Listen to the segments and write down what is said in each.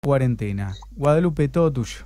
cuarentena. Guadalupe, todo tuyo.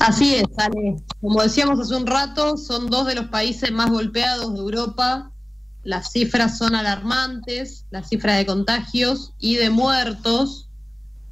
Así es, Ale. Como decíamos hace un rato, son dos de los países más golpeados de Europa. Las cifras son alarmantes, las cifras de contagios y de muertos.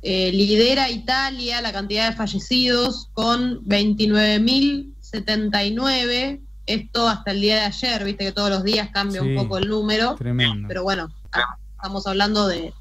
Eh, lidera Italia la cantidad de fallecidos con 29.079. Esto hasta el día de ayer, viste que todos los días cambia un poco el número. Tremendo. Pero bueno, estamos hablando de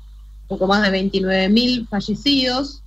poco más de 29.000 fallecidos.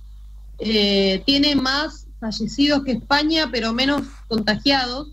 Eh, tiene más fallecidos que España, pero menos contagiados.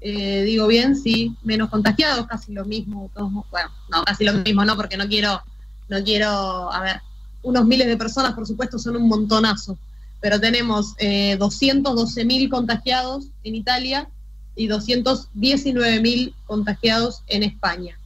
Eh, digo bien, sí, menos contagiados, casi lo mismo. bueno, no, casi lo mismo, no, porque no quiero, no quiero, a ver, unos miles de personas, por supuesto, son un montonazo, pero tenemos eh, 212.000 contagiados en Italia y 219.000 contagiados en España.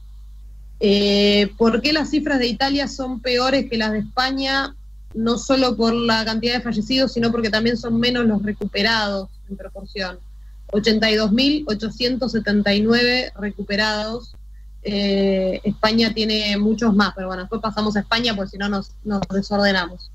Eh, ¿Por qué las cifras de Italia son peores que las de España? No solo por la cantidad de fallecidos, sino porque también son menos los recuperados en proporción. 82.879 recuperados. Eh, España tiene muchos más, pero bueno, después pasamos a España porque si no nos, nos desordenamos.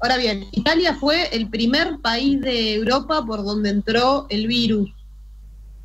Ahora bien, Italia fue el primer país de Europa por donde entró el virus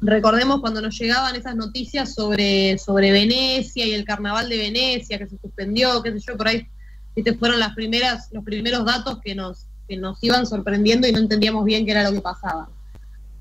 recordemos cuando nos llegaban esas noticias sobre, sobre Venecia y el carnaval de Venecia que se suspendió, qué sé yo, por ahí ¿viste? fueron las primeras, los primeros datos que nos, que nos iban sorprendiendo y no entendíamos bien qué era lo que pasaba.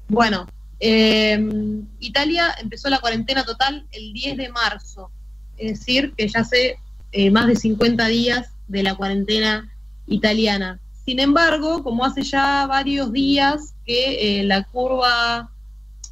Bueno, em, Italia empezó la cuarentena total el 10 de marzo, es decir, que ya hace eh, más de 50 días de la cuarentena italiana. Sin embargo, como hace ya varios días que eh, la curva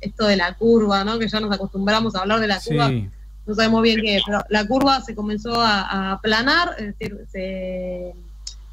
esto de la curva, ¿no? Que ya nos acostumbramos a hablar de la curva, no sabemos bien qué es, pero la curva se comenzó a, aplanar, es decir,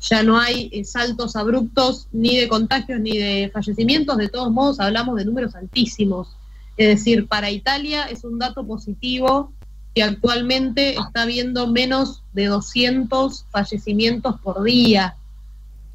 ya no hay eh, saltos abruptos ni de contagios ni de fallecimientos, de todos modos hablamos de números altísimos. Es decir, para Italia es un dato positivo que actualmente está habiendo menos de 200 fallecimientos por día.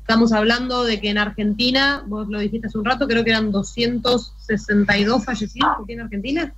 Estamos hablando de que en Argentina, vos lo dijiste hace un rato, creo que eran 262 fallecidos aquí en Argentina.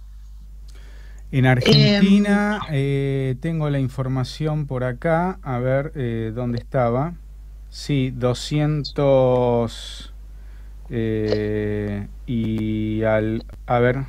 En Argentina eh, tengo la información por acá, a ver eh, dónde estaba. Sí, 200 eh, y al, a ver,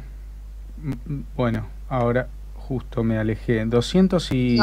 bueno, ahora justo me alejé. 200 y...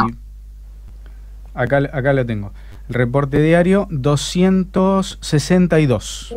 Acá, acá lo tengo. Reporte diario 262.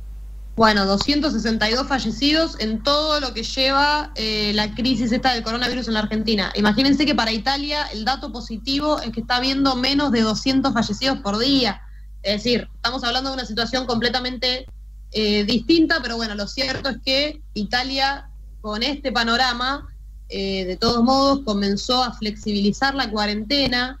Bueno, 262 fallecidos en todo lo que lleva eh, la crisis esta del coronavirus en la Argentina. Imagínense que para Italia el dato positivo es que está habiendo menos de 200 fallecidos por día. Es decir, estamos hablando de una situación completamente eh, distinta, pero bueno, lo cierto es que Italia con este panorama, eh, de todos modos, comenzó a flexibilizar la cuarentena,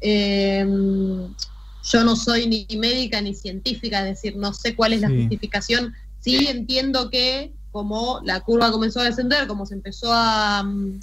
Em, yo no soy ni médica ni científica, es decir, no sé cuál es la justificación. Sí entiendo que como la curva comenzó a descender, como se empezó a, mm,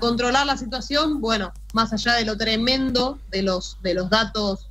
controlar la situación, bueno, más allá de lo tremendo de los, de los datos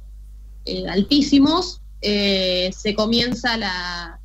eh, altísimos, eh, se comienza la,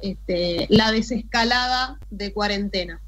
este, la desescalada de cuarentena.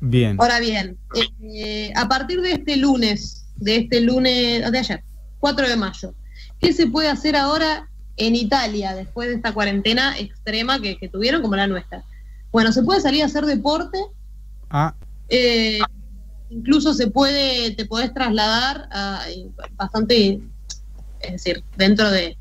Bien. Ahora bien, eh, a partir de este lunes de este lunes, de ayer, 4 de mayo. ¿Qué se puede hacer ahora en Italia después de esta cuarentena extrema que, tuvieron como la nuestra? Bueno, se puede salir a hacer deporte. Ah. Eh, incluso se puede, te podés trasladar a, bastante, es decir, dentro de,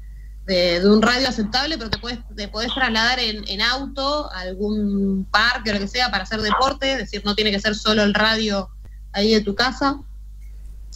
un radio aceptable, pero te puedes, te podés trasladar en, en, auto a algún parque o lo que sea para hacer deporte, es decir, no tiene que ser solo el radio ahí de tu casa.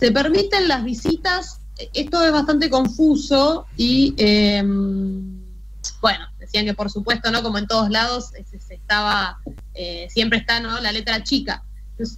Se permiten las visitas, esto es bastante confuso y em, bueno, decían que por supuesto, ¿no? Como en todos lados, se, estaba, eh, siempre está, ¿no? La letra chica.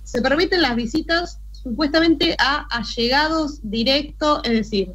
se permiten las visitas supuestamente a allegados directos, es decir,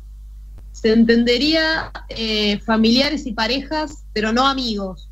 se entendería eh, familiares y parejas, pero no amigos.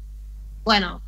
Bueno,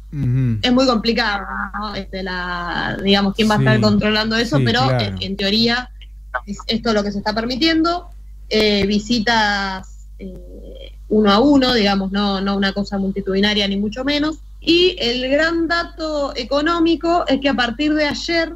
es muy complicado, ¿no? este, la, digamos, quién va a estar controlando eso, pero en, teoría esto es lo que se está permitiendo, eh, visitas eh, uno a uno, digamos, no, no una cosa multitudinaria ni mucho menos. Y el gran dato económico es que a partir de ayer,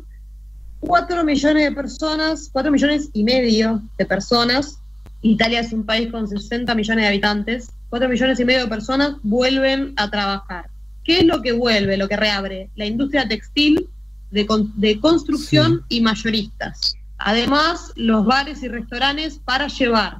4 millones de personas, 4 millones y medio de personas Italia es un país con 60 millones de habitantes, 4 millones y medio de personas vuelven a trabajar. ¿Qué es lo que vuelve, lo que reabre? La industria textil, de, construcción y mayoristas. Además, los bares y restaurantes para llevar.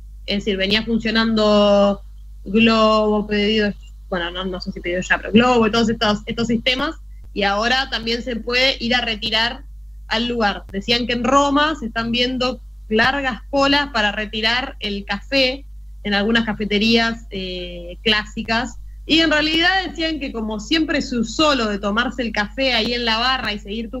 Es decir, venía funcionando Globo, pedido, bueno, no, sé si pedido ya, pero Globo y todos estos, estos sistemas, y ahora también se puede ir a retirar al lugar. Decían que en Roma se están viendo largas colas para retirar el café en algunas cafeterías eh, clásicas y en realidad decían que como siempre se usó lo de tomarse el café ahí en la barra y seguir tu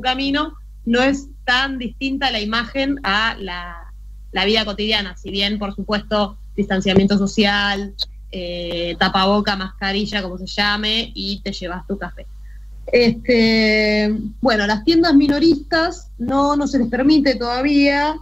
camino, no es tan distinta la imagen a la, vida cotidiana, si bien por supuesto distanciamiento social, eh, tapaboca, mascarilla, como se llame, y te llevas tu café. Este, bueno, las tiendas minoristas no, no se les permite todavía,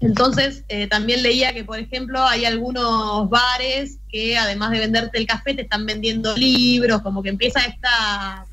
entonces, eh, también leía que, por ejemplo, hay algunos bares que además de venderte el café, te están vendiendo libros, como que empieza esta,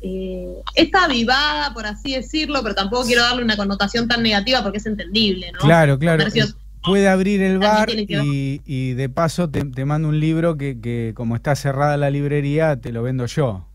eh, esta avivada, por así decirlo, pero tampoco quiero darle una connotación tan negativa porque es entendible, ¿no? Claro, claro. Puede abrir el bar y, de paso te, mando un libro que, que como está cerrada la librería, te lo vendo yo.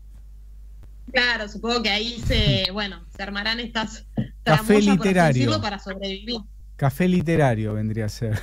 Claro, supongo que ahí se, bueno, se armarán estas café literario para sobrevivir. Café literario vendría a ser.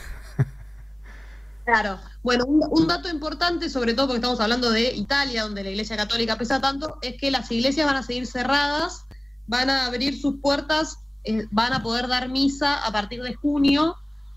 Claro. Bueno, un, dato importante, sobre todo porque estamos hablando de Italia, donde la Iglesia Católica pesa tanto, es que las iglesias van a seguir cerradas, van a abrir sus puertas, eh, van a poder dar misa a partir de junio,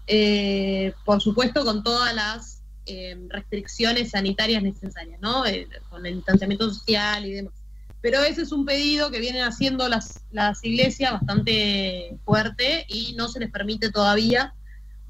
eh, por supuesto con todas las eh, restricciones sanitarias necesarias, ¿no? con el distanciamiento social y demás. Pero ese es un pedido que vienen haciendo las, las iglesias bastante fuerte y no se les permite todavía.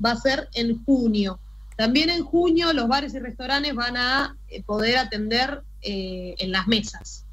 Va a ser en junio. También en junio los bares y restaurantes van a eh, poder atender eh, en las mesas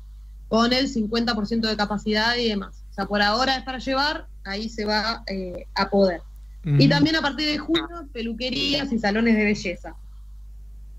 con el 50% de capacidad y demás. O sea, por ahora es para llevar, ahí se va eh, a poder. Y también a partir de junio, peluquerías y salones de belleza.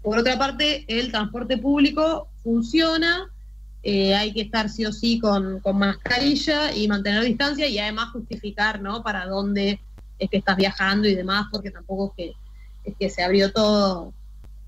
Por otra parte, el transporte público funciona, eh, hay que estar sí o sí con, mascarilla y mantener distancia y además justificar, ¿no? Para dónde es que estás viajando y demás, porque tampoco es que, es que se abrió todo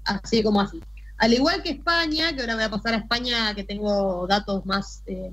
así como así. Al igual que España, que ahora voy a pasar a España, que tengo datos más eh,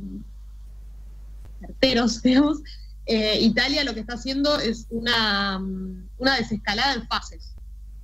certeros, digamos, eh, Italia lo que está haciendo es una, una desescalada en fases.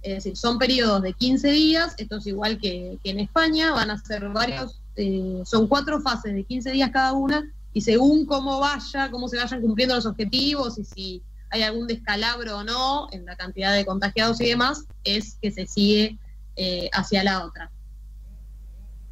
Es decir, son periodos de 15 días, esto es igual que, que en España, van a ser varios eh, son cuatro fases de 15 días cada una y según cómo vaya, cómo se vayan cumpliendo los objetivos y si hay algún descalabro o no en la cantidad de contagiados y demás, es que se sigue eh, hacia la otra.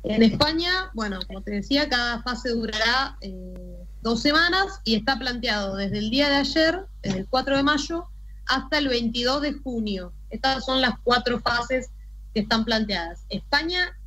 En España, bueno, como te decía, cada fase durará eh, dos semanas y está planteado desde el día de ayer, desde el 4 de mayo, hasta el 22 de junio. Estas son las cuatro fases que están planteadas. España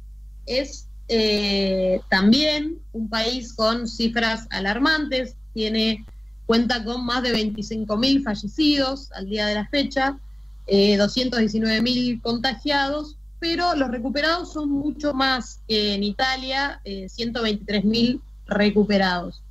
es eh, también un país con cifras alarmantes, tiene cuenta con más de 25.000 fallecidos al día de la fecha, eh, 219.000 contagiados, pero los recuperados son mucho más que en Italia, eh, 123.000 recuperados.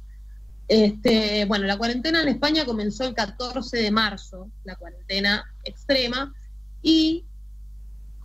Este, bueno, la cuarentena en España comenzó el 14 de marzo, la cuarentena extrema, y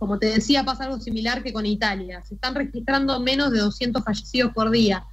como te decía, pasa algo similar que con Italia. Se están registrando menos de 200 fallecidos por día.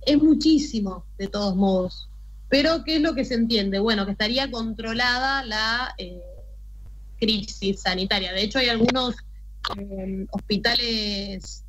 Es muchísimo, de todos modos. Pero, ¿qué es lo que se entiende? Bueno, que estaría controlada la eh, crisis sanitaria. De hecho, hay algunos eh, hospitales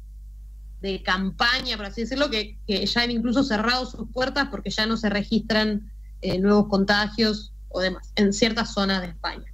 de campaña, por así decirlo, que, ya han incluso cerrado sus puertas porque ya no se registran eh, nuevos contagios o demás en ciertas zonas de España.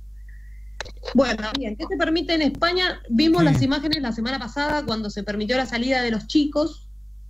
Bueno, bien, ¿qué se permite en España? Vimos las imágenes la semana pasada cuando se permitió la salida de los chicos,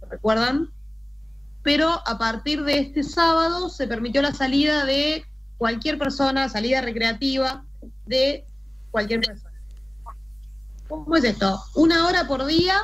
¿recuerdan? Pero a partir de este sábado se permitió la salida de cualquier persona, salida recreativa de cualquier persona. ¿Cómo es esto? Una hora por día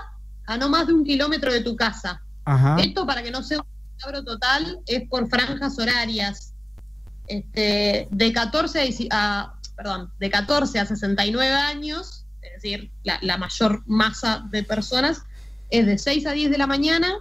a no más de un kilómetro de tu casa. Esto para que no sea un abro total es por franjas horarias. Este, de 14 a perdón, de 14 a 69 años, es decir, la, mayor masa de personas, es de 6 a 10 de la mañana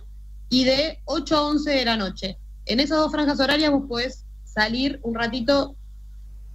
y de 8 a 11 de la noche. En esas dos franjas horarias vos podés salir un ratito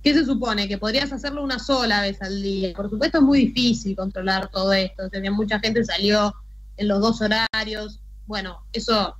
¿Qué se supone? Que podrías hacerlo una sola vez al día. Por supuesto es muy difícil controlar todo esto. Tenía mucha gente salió en los dos horarios. Bueno, eso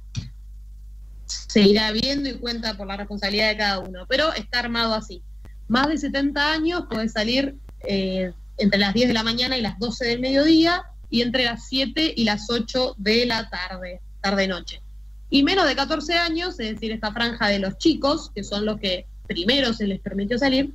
se irá viendo y cuenta por la responsabilidad de cada uno, pero está armado así. Más de 70 años puede salir eh, entre las 10 de la mañana y las 12 del mediodía y entre las 7 y las 8 de la tarde, tarde-noche. Y menos de 14 años, es decir, esta franja de los chicos, que son los que primero se les permitió salir,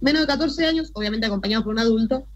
menos de 14 años, obviamente acompañados por un adulto,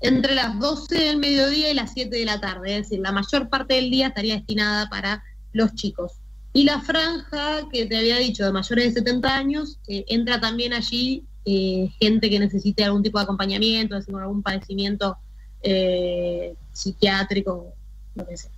entre las 12 del mediodía y las 7 de la tarde, es decir, la mayor parte del día estaría destinada para los chicos. Y la franja que te había dicho de mayores de 70 años, eh, entra también allí eh, gente que necesite algún tipo de acompañamiento, decir, algún padecimiento eh, psiquiátrico, lo que sea.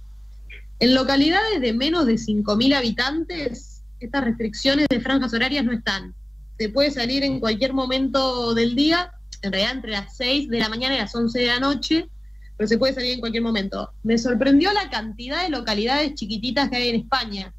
En localidades de menos de 5.000 habitantes, estas restricciones de franjas horarias no están. Se puede salir en cualquier momento del día, en realidad entre las 6 de la mañana y las 11 de la noche, pero se puede salir en cualquier momento. Me sorprendió la cantidad de localidades chiquititas que hay en España.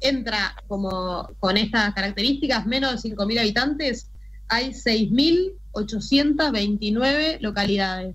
Entra como con estas características, menos de 5.000 habitantes, hay 6.829 localidades.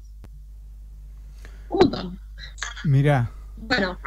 Un montón. Mirá. Bueno.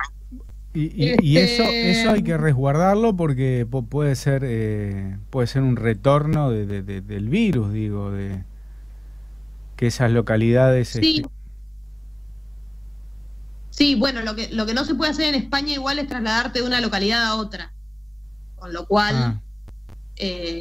Y, eso, eso hay que resguardarlo porque puede ser, eh, puede ser un retorno del virus, digo, de que esas localidades. Sí. Este, sí, bueno, lo que, lo que no se puede hacer en España igual es trasladarte de una localidad a otra. Con lo cual, ah. eh,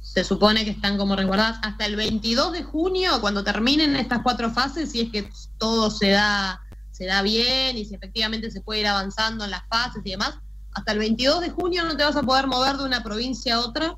se supone que están como resguardadas hasta el 22 de junio, cuando terminen estas cuatro fases, si es que todo se da, se da bien y si efectivamente se puede ir avanzando en las fases y demás, hasta el 22 de junio no te vas a poder mover de una provincia a otra.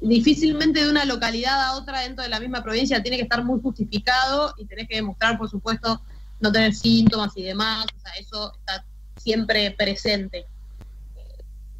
Difícilmente de una localidad a otra dentro de la misma provincia tiene que estar muy justificado y tenés que demostrar, por supuesto, no tener síntomas y demás. O sea, eso está siempre presente.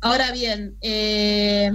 Ahora bien, eh,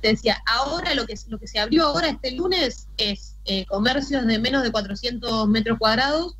te decía, ahora lo que, lo que se abrió ahora este lunes es eh, comercios de menos de 400 metros cuadrados,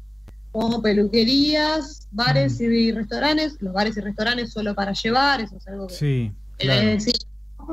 como peluquerías, bares mm. y restaurantes, los bares y restaurantes solo para llevar, eso es algo que... Sí,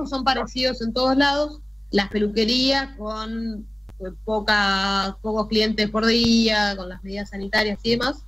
son parecidos en todos lados, las peluquerías con eh, poca, pocos clientes por día, con las medidas sanitarias y demás.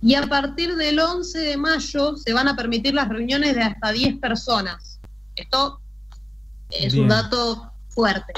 Y a partir del 11 de mayo se van a permitir las reuniones de hasta 10 personas. Esto es un dato fuerte.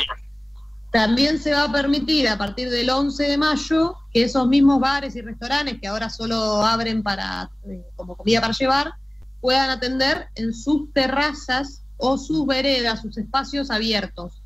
También se va a permitir a partir del 11 de mayo que esos mismos bares y restaurantes que ahora solo abren para eh, como comida para llevar puedan atender en sus terrazas o sus veredas, sus espacios abiertos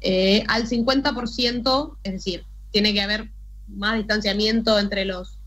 eh, al 50%, es decir, tiene que haber más distanciamiento entre los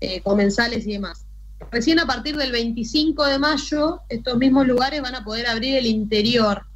eh, comensales y demás. Recién a partir del 25 de mayo, estos mismos lugares van a poder abrir el interior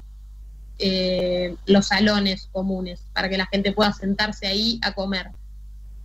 eh, los salones comunes para que la gente pueda sentarse ahí a comer.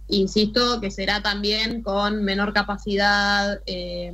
Insisto que será también con menor capacidad eh,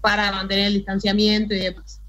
para mantener el distanciamiento y demás.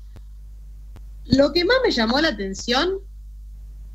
Lo que más me llamó la atención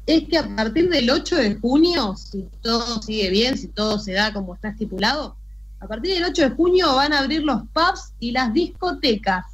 es que a partir del 8 de junio, si todo sigue bien, si todo se da como está estipulado, a partir del 8 de junio van a abrir los pubs y las discotecas.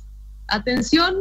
Atención,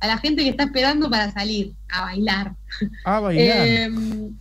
a la gente que está esperando para salir a bailar. A bailar. Em,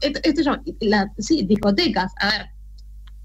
esto, sí, discotecas. A ver,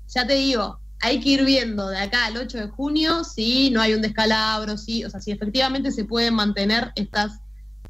ya te digo, hay que ir viendo de acá al 8 de junio si no hay un descalabro, si, o sea, si efectivamente se pueden mantener estas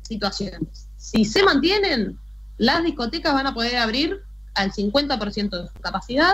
situaciones. Si se mantienen, las discotecas van a poder abrir al 50% de su capacidad,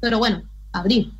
pero bueno, abrir.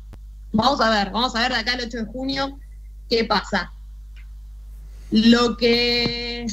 Vamos a ver, vamos a ver de acá al 8 de junio qué pasa. Lo que,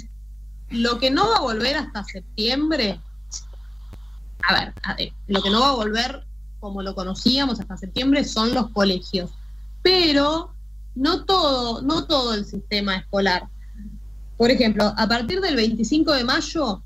lo que no va a volver hasta septiembre, a ver, lo que no va a volver como lo conocíamos hasta septiembre son los colegios, pero no todo, no todo el sistema escolar. Por ejemplo, a partir del 25 de mayo,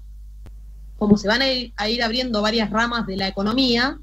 como se van a ir, a ir abriendo varias ramas de la economía,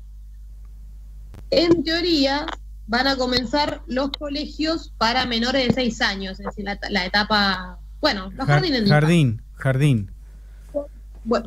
en teoría van a comenzar los colegios para menores de 6 años, es decir, la, etapa, bueno, los jardines. Jardín, jardín.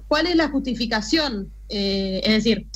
¿Cuál es la justificación? Eh, es decir,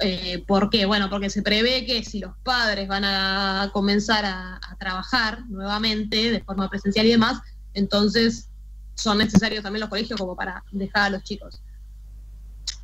eh, ¿por qué? Bueno, porque se prevé que si los padres van a comenzar a, trabajar nuevamente de forma presencial y demás, entonces son necesarios también los colegios como para dejar a los chicos.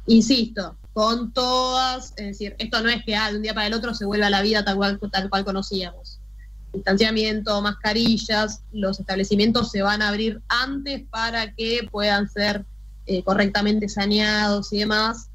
Insisto, con todas, es decir, esto no es que ah, de un día para el otro se vuelva a la vida tal cual, tal cual conocíamos. Distanciamiento, mascarillas, los establecimientos se van a abrir antes para que puedan ser eh, correctamente saneados y demás.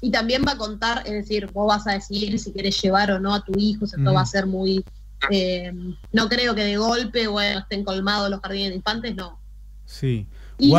Y también va a contar, es decir, vos vas a decidir si quieres llevar o no a tu hijo, esto va a ser muy... Eh, no creo que de golpe, bueno, estén colmados los jardines de infantes, no. Sí. Y,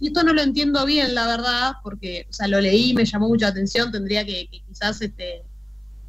esto no, lo entiendo bien, la verdad, porque, o sea, lo leí, me llamó mucha atención, tendría que, quizás este,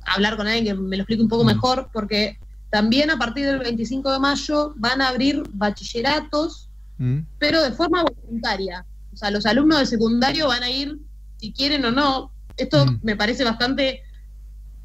hablar con alguien que me lo explique un poco mm. mejor, porque también a partir del 25 de mayo van a abrir bachilleratos Mm. pero de forma voluntaria. O sea, los alumnos de secundario van a ir si quieren o no. Esto mm. me parece bastante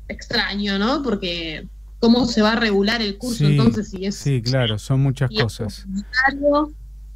extraño, ¿no? Porque cómo se va a regular el curso entonces si es... Sí, claro, son muchas cosas.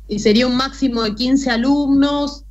Y sería un máximo de 15 alumnos.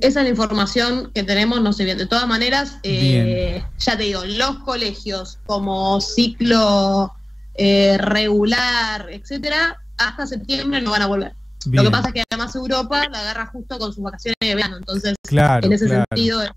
Esa es la información que tenemos, no sé bien. De todas maneras, eh, ya te digo, los colegios como ciclo eh, regular, etcétera, hasta septiembre no van a volver. Lo que pasa es que además Europa la agarra justo con sus vacaciones de verano, entonces en ese sentido es,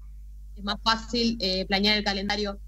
más fácil eh, planear el calendario.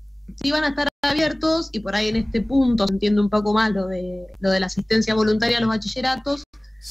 Sí van a estar abiertos y por ahí en este punto se entiende un poco más lo de, lo de la asistencia voluntaria a los bachilleratos.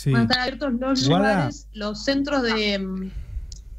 Van a estar abiertos los lugares, los centros de,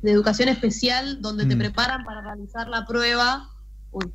educación especial donde te mm. preparan para realizar la prueba. Uy,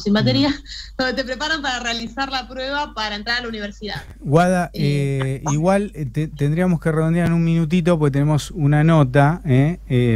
sin batería, donde te preparan para realizar la prueba para entrar a la universidad. Guada, eh, eh, igual eh, tendríamos que redondear en un minutito porque tenemos una nota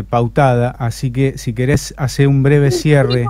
pautada, así que si querés hacer un breve cierre.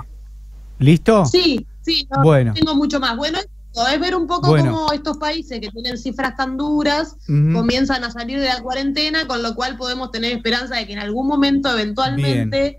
¿Listo? Sí, sí, no, bueno. tengo mucho más. Bueno, es ver un poco cómo estos países que tienen cifras tan duras comienzan a salir de la cuarentena, con lo cual podemos tener esperanza de que en algún momento, eventualmente,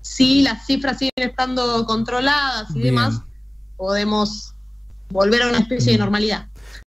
si las cifras siguen estando controladas y demás, podemos volver a una especie de normalidad.